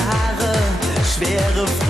Jahre schwere Freude.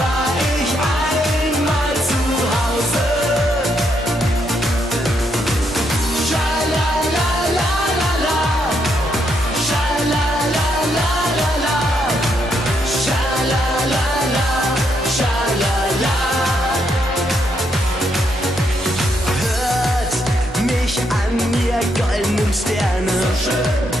Sterne. So schön.